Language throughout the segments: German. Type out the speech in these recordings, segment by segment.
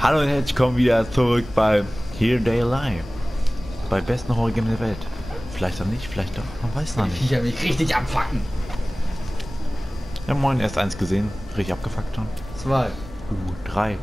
Hallo und herzlich willkommen wieder zurück bei Here They Lie. Bei besten Horror-Game der Welt. Vielleicht auch nicht, vielleicht doch, man weiß noch nicht. Viecher mich richtig abfacken. Ja moin, erst eins gesehen, richtig abgefuckt schon. Zwei. Uh, drei.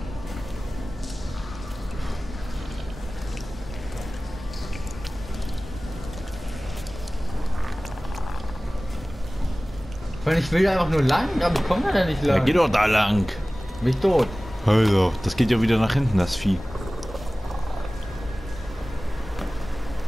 Ich will einfach nur lang, aber ich komme da nicht Ja, lang. geh doch da lang. Bin ich tot. Also, das geht ja wieder nach hinten, das Vieh.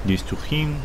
Gehst du hin?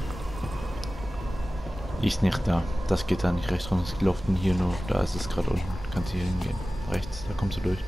Ist nicht da. Das geht da nicht rechts rum. Es läuft hier nur. Da ist es gerade unten. Kannst hier hingehen. Rechts, da kommst du durch.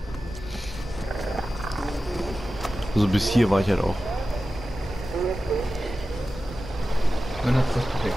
Also bis hier war ich halt auch. Man hat das perfekt.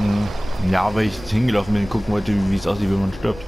Mm, Ja, weil ich hingelaufen bin und gucken wollte, wie es aussieht, wenn man stirbt.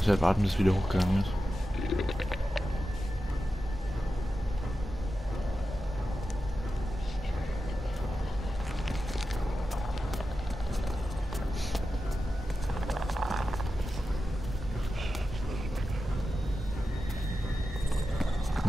Ich halt warten, bis wieder hochgegangen ist.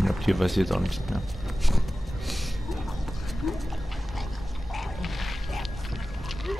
Ja, hier weiß ich jetzt auch nicht mehr.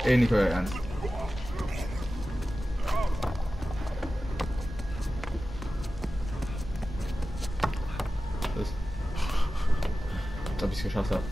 Eh nicht euer Ernst. Geschafft habe.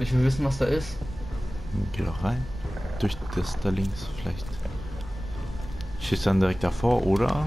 Ich will wissen, was da ist. Geh doch rein. Durch das da links vielleicht. Schießt dann direkt davor, oder?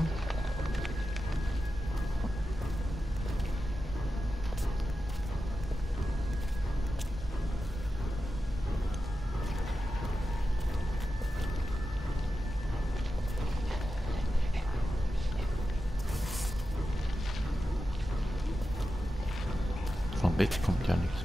Rechts kommt ja nichts.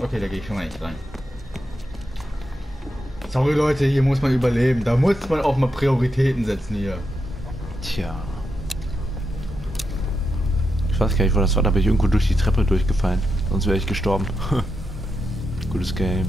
Okay, da gehe ich schon mal nicht rein. Sorry Leute, hier muss man überleben. Da muss man auch mal Prioritäten setzen hier. Tja. Ich weiß gar nicht, wo das war. Da bin ich irgendwo durch die Treppe durchgefallen. Sonst wäre ich gestorben. Gutes Game.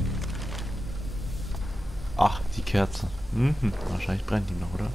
Ach, die Kerze. Mhm. Wahrscheinlich brennt die noch, oder?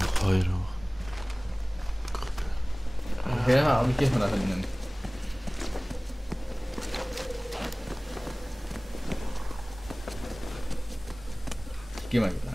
Ach, heul doch. Ja, aber ich gehe mal nach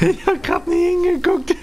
Ich hab grad nie hingeguckt.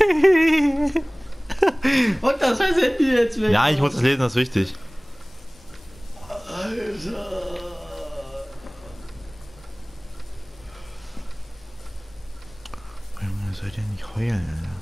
Und das scheiß Handy jetzt weg. ja, ich muss das lesen, das ist wichtig. Alter. Junge, soll der nicht heulen, Alter.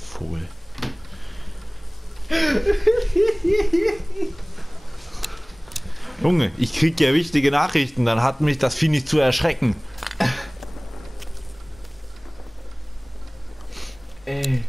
Vogel. Junge, ich krieg ja wichtige Nachrichten, dann hat mich das Vieh nicht zu erschrecken. Ey.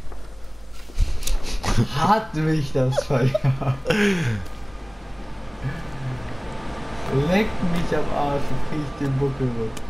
Hat mich das Feuer. Leck mich am Arsch und krieg ich den Buckel runter.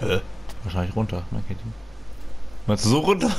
Hä? Wahrscheinlich runter, ne, Katie? Meinst du so runter?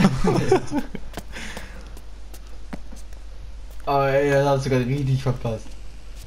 Oh ey, das hast du gerade richtig verpasst.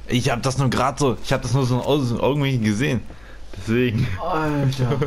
Ich hab das nur gerade so, ich hab das nur so aus den Augenwinkeln gesehen. Deswegen. Alter.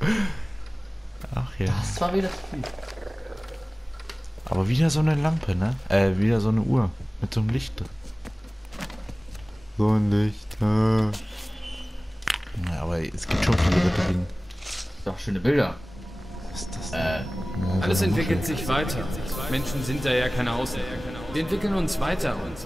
Ach ja. Das war wieder zu viel. Aber wieder so eine Lampe, ne? Äh, wieder so eine Uhr. Mit so einem Licht. drin. So ein Licht. Äh. Ja, aber es gibt schon viele Batterien. Doch, schöne Bilder. Was ist das? Äh, Ja, Alles entwickelt sich weiter. Menschen sind da ja keine Ausnahme. Wir entwickeln uns weiter und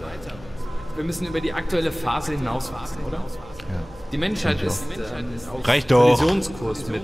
wir müssen über die aktuelle Phase hinauswachsen, oder? Ja. Die Menschheit ist ähm, auf Reicht doch. Kollisionskurs mit,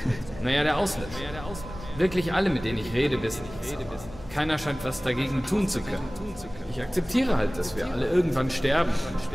naja, der Auslöser. Wirklich alle, mit denen ich rede, wissen, Keiner scheint was dagegen tun zu können. Ich akzeptiere halt, dass wir alle irgendwann sterben.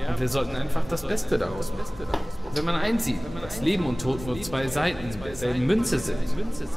Und wir sollten einfach das Beste daraus machen. Wenn man einsieht, dass Leben und Tod nur zwei Seiten derselben Münze sind,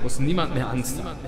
muss niemand mehr Angst haben.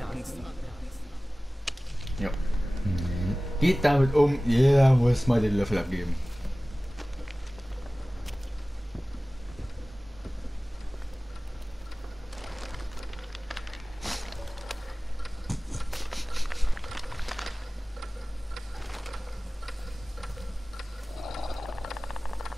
Ja. Geht damit um, jeder muss mal den Löffel abgeben.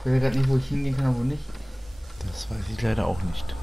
Ich weiß gerade nicht, wo ich hingehen kann und wo nicht. Das weiß ich leider auch nicht.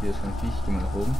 Hier ist ein Viech, geh mal nach oben.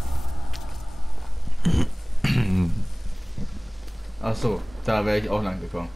Ach so, da wäre ich auch lang gekommen.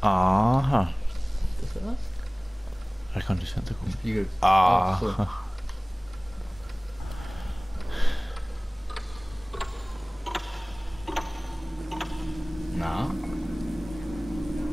Aha. Das war was? Da konnte ich Fenster gucken. Spiegel. Ah. So. Na?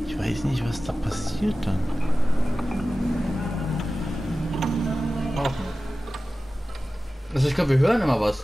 Ich weiß nicht, was da passiert dann. Ich glaube, wir hören immer was.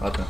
Warte.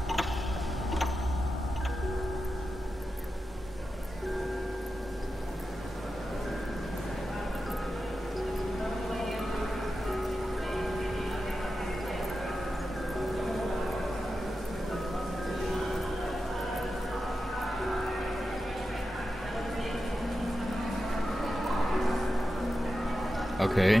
Okay.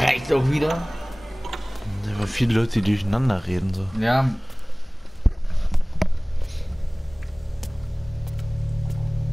Reicht auch wieder. Waren viele Leute, die durcheinander reden so. Ja.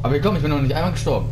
Aber komm, ich bin noch nicht einmal gestorben.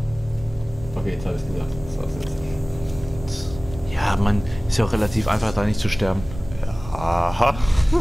Okay, jetzt habe ich gesagt. Das war's jetzt. Ja, man ist ja auch relativ einfach da nicht zu sterben. Ja.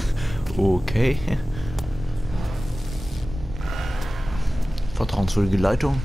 okay. Vertrauenswürdige Leitung.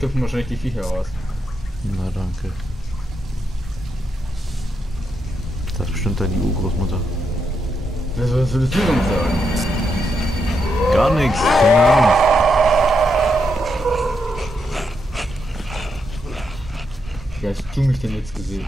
Schlüpfen wahrscheinlich die Viecher raus. Na danke. Das ist bestimmt deine Urgroßmutter. Was würdest du sonst sagen? Gar nichts. Keine Ahnung. Wie hast du mich denn jetzt gesehen?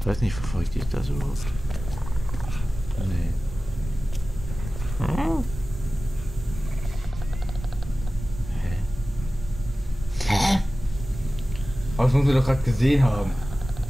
Ich weiß nicht, verfolgt dich das überhaupt? Nee. Das muss wir doch gerade gesehen haben.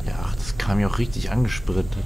Ja, ach, das kam ja auch richtig angesprintet.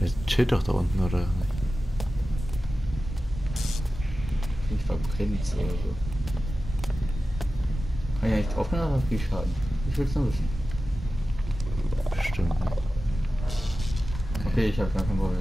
Der chillt doch da unten, oder? Ich vergrenzt oder so. Kann ja nicht gehen, aber viel Schaden. Ich will's nur wissen. Bestimmt. ne? Okay, ich habe gar kein Problem.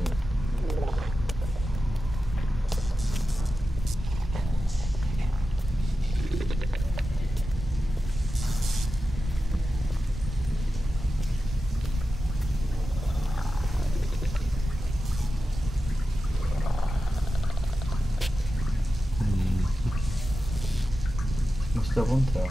Ich muss da runter.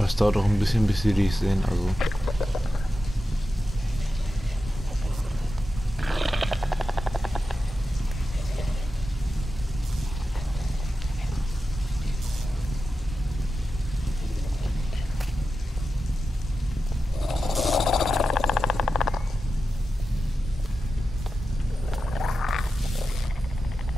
Aber es dauert auch ein bisschen, bis sie dich sehen, also.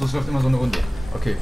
So, es läuft immer so eine Runde. Okay.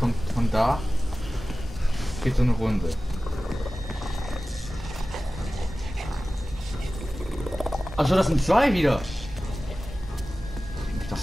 Kommt von da. Geht so eine Runde. Achso, das sind zwei wieder.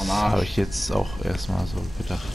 Arsch. ich jetzt auch erstmal so gedacht.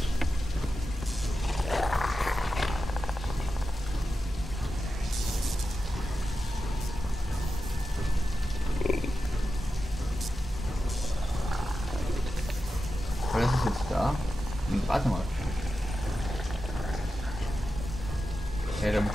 Aber das ist jetzt da. Und warte mal. Dann.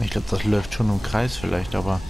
Ich glaube, das läuft schon im Kreis vielleicht, aber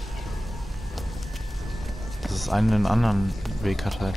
dass es einen einen anderen Weg hat halt.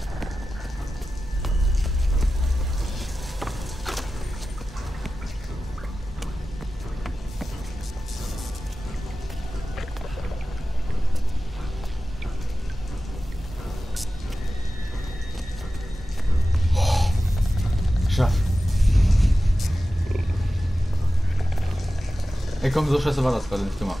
Ey komm, so scheiße war das gerade nicht gemacht.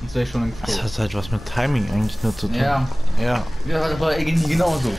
Sonst wäre ich schon Das hat halt was mit Timing eigentlich nur zu tun. Ja, Ja. ja, das war irgendwie genauso.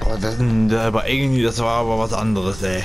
Aber das, aber irgendwie, das war aber was anderes, ey.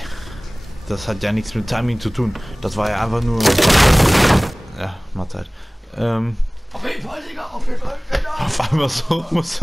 Das hat ja nichts mit Timing zu tun. Das war ja einfach nur. Ja, Mahlzeit. Ähm, Auf jeden Fall, Digga, auf jeden Fall, genau. auf einmal so muss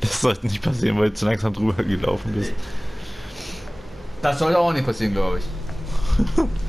Das sollte nicht passieren, weil du zu langsam drüber gelaufen bist. Das sollte auch nicht passieren, glaube ich.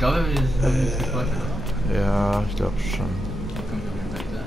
ich glaube, wir sind jetzt weiter. Ja, ich glaube schon. Klar.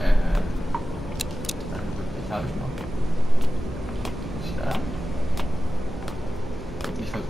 Äh. Ich habe ich noch. Ich da. Ich versuche.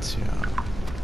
Tja.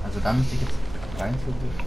Also da müsste ich jetzt rein theoretisch.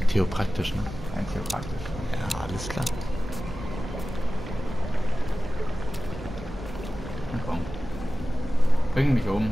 Ja, Theopraktisch, ne? Rein theoretisch. Ja, alles klar. Na komm. Bring mich um.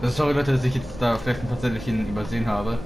Das ist sorry Leute, dass ich jetzt da vielleicht ein Verzögerchen übersehen habe.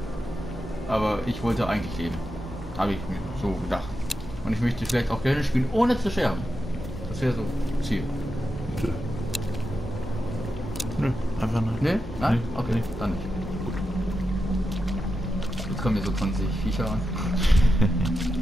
Aber ich wollte eigentlich leben. Habe ich mir so gedacht. Und ich möchte vielleicht auch gerne spielen, ohne zu sterben. Das wäre so Ziel. Nö. Einfach nur. Ne? Nein? Nee. Okay, Nee. dann nicht. Jetzt kommen hier so 20 Viecher an.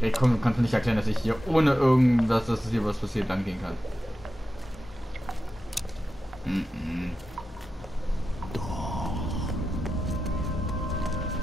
Ey, komm, du kannst mir nicht erklären, dass ich hier ohne irgendwas, dass hier was passiert, lang gehen kann.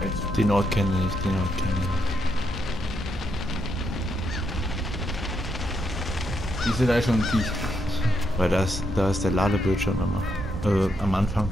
Jetzt. Den Ort kenne ich, den Ort kenne ich. Siehst du da schon ein Viech? Weil da ist, da ist der Ladebildschirm immer. Äh, am Anfang.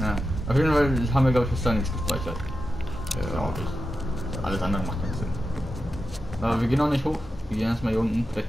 Ja. Auf jeden Fall haben wir, glaube ich, bis dahin nichts gespeichert. Ja. Glaube ich. Alles andere macht keinen Sinn. Aber wir gehen auch nicht hoch. Wir gehen erstmal hier unten. Vielleicht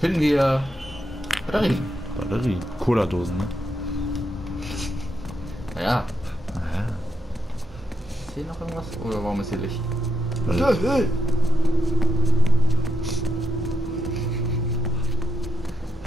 finden wir Batterien. Batterie. Cola-Dosen, ne? Naja. Naja. Ist hier noch irgendwas? Oder warum ist hier Licht? Weil-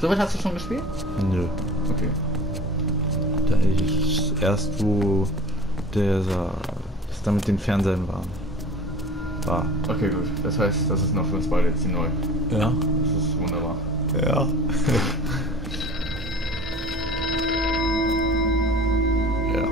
So weit hast du schon gespielt? Nö. Okay. Da ist erst, wo der das da mit den Fernsehern war. War. Okay, gut. Das heißt, das ist noch für uns beide jetzt die neu. Ja. Das ist wunderbar. Ja. ja.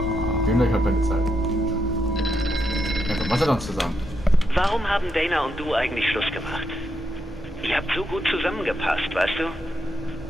Wir haben gleich halt keine Zeit. Ja, komm, was hat er uns zu sagen? Warum haben Dana und du eigentlich Schluss gemacht? Ihr habt so gut zusammengepasst, weißt du?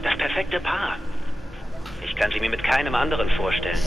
Das perfekte Paar. Ich kann sie mir mit keinem anderen vorstellen.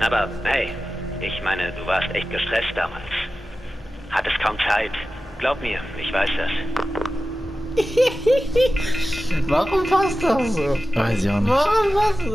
Aber hey, Ich meine, du warst echt gestresst damals. Hattest kaum Zeit. Glaub mir, ich weiß das. Warum passt das so? Weiß ich auch nicht. Warum passt das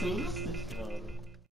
so?